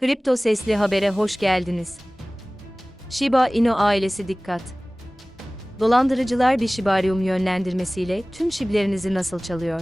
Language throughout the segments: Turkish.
Kripto Sesli Haber'e hoş geldiniz. Shiba Inu ailesi dikkat. Dolandırıcılar bir Shibarium yönlendirmesiyle tüm şiblerinizi nasıl çalıyor?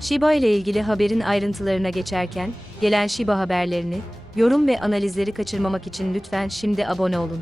Shiba ile ilgili haberin ayrıntılarına geçerken, gelen Shiba haberlerini, yorum ve analizleri kaçırmamak için lütfen şimdi abone olun.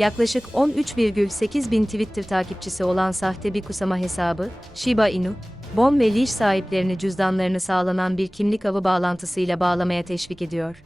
Yaklaşık 13,8 bin Twitter takipçisi olan sahte bir kusama hesabı, Shiba Inu, Bon ve Leash sahiplerini cüzdanlarını sağlanan bir kimlik avı bağlantısıyla bağlamaya teşvik ediyor.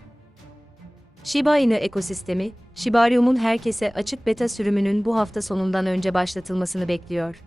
Shiba Inu ekosistemi, Shibarium'un herkese açık beta sürümünün bu hafta sonundan önce başlatılmasını bekliyor.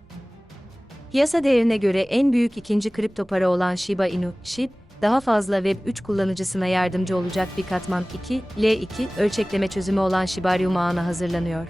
Piyasa değerine göre en büyük ikinci kripto para olan Shiba Inu, SHIB, daha fazla Web3 kullanıcısına yardımcı olacak bir katman 2, L2 ölçekleme çözümü olan Shibarium ağına hazırlanıyor.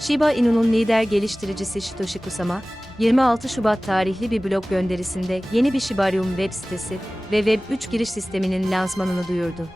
Shiba Inu'nun lider geliştiricisi Satoshi Kusama, 26 Şubat tarihli bir blog gönderisinde yeni bir Shibarium web sitesi ve Web3 giriş sisteminin lansmanını duyurdu.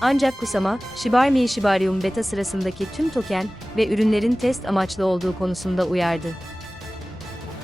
Ancak Kusama, Shibarium Shibarium beta sırasındaki tüm token ve ürünlerin test amaçlı olduğu konusunda uyardı.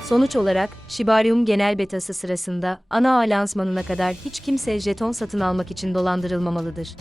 Sonuç olarak, Shibarium genel betası sırasında ana ağ lansmanına kadar hiç kimse jeton satın almak için dolandırılmamalıdır.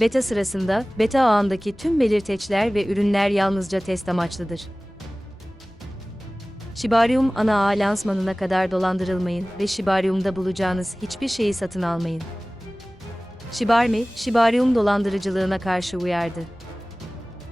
Beta sırasında, beta ağındaki tüm belirteçler ve ürünler yalnızca test amaçlıdır. Shibarium ana ağ lansmanına kadar dolandırılmayın ve Shibarium'da bulacağınız hiçbir şeyi satın almayın. Shibarmi, Shibarium dolandırıcılığına karşı uyardı.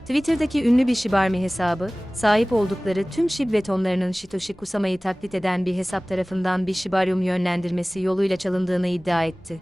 Twitter'daki ünlü bir Shibarmi hesabı, sahip oldukları tüm betonlarının Satoshi Kusama'yı taklit eden bir hesap tarafından bir Shibarium yönlendirmesi yoluyla çalındığını iddia etti.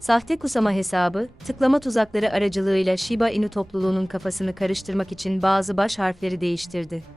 Sahte Kusama hesabı, tıklama tuzakları aracılığıyla Shiba Inu topluluğunun kafasını karıştırmak için bazı baş harfleri değiştirdi.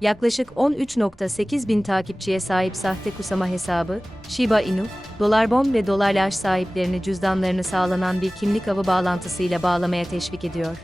Yaklaşık 13.8 bin takipçiye sahip sahte Kusama hesabı, Shiba Inu, Dolarbon ve Dolarlaş sahiplerini cüzdanlarını sağlanan bir kimlik avı bağlantısıyla bağlamaya teşvik ediyor.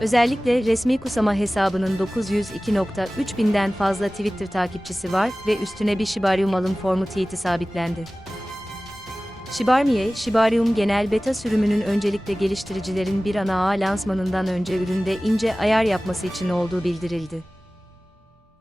Özellikle resmi Kusama hesabının 902.3 binden fazla Twitter takipçisi var ve üstüne bir Shibarium alım formu tweet'i sabitlendi. Shibarmiye, Shibarium genel beta sürümünün öncelikle geliştiricilerin bir ana ağ lansmanından önce üründe ince ayar yapması için olduğu bildirildi.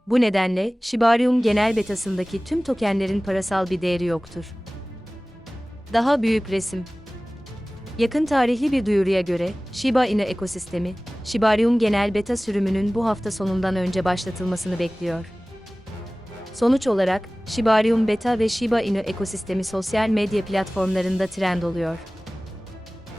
Bu nedenle, Shibarium genel betasındaki tüm tokenlerin parasal bir değeri yoktur. Daha büyük resim Yakın tarihli bir duyuruya göre, Shiba Inu ekosistemi, Shibarium genel beta sürümünün bu hafta sonundan önce başlatılmasını bekliyor. Sonuç olarak, Shibarium Beta ve Shiba Inu ekosistemi sosyal medya platformlarında trend oluyor.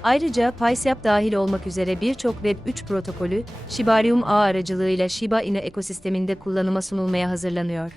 Ayrıca PaySwap dahil olmak üzere birçok Web3 protokolü, Shibarium ağ aracılığıyla Shiba Inu ekosisteminde kullanıma sunulmaya hazırlanıyor.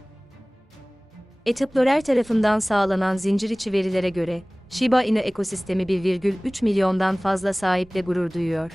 Etiplorer tarafından sağlanan zincir içi verilere göre, Shiba Inu ekosistemi 1,3 milyondan fazla sahiple gurur duyuyor.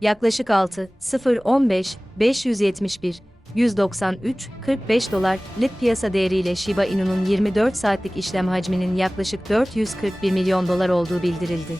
Yaklaşık 6, 0, 15, 571, 193, 45 dolarlık piyasa değeriyle Shiba Inu'nun 24 saatlik işlem hacminin yaklaşık 441 milyon dolar olduğu bildirildi.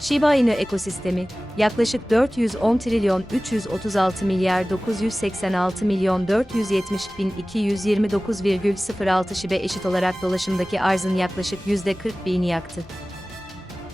Shiba Inu ekosistemi, yaklaşık 410 trilyon 336 milyar 986 milyon 470 bin 229,06 şibe eşit olarak dolaşımdaki arzın yaklaşık %40 bini yaktı.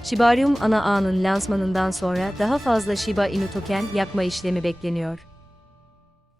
Shibarium ana ağının lansmanından sonra daha fazla Shiba Inu token yakma işlemi bekleniyor.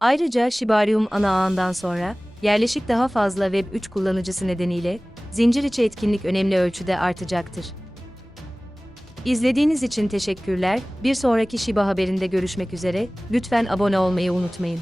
Ayrıca Shibarium ana ağından sonra, yerleşik daha fazla Web3 kullanıcısı nedeniyle, zincir içi etkinlik önemli ölçüde artacaktır. İzlediğiniz için teşekkürler, bir sonraki Shiba haberinde görüşmek üzere, lütfen abone olmayı unutmayın.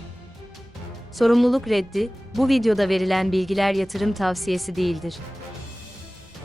Sorumluluk reddi, bu videoda verilen bilgiler yatırım tavsiyesi değildir.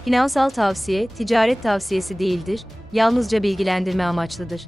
Finansal tavsiye, ticaret tavsiyesi değildir, yalnızca bilgilendirme amaçlıdır.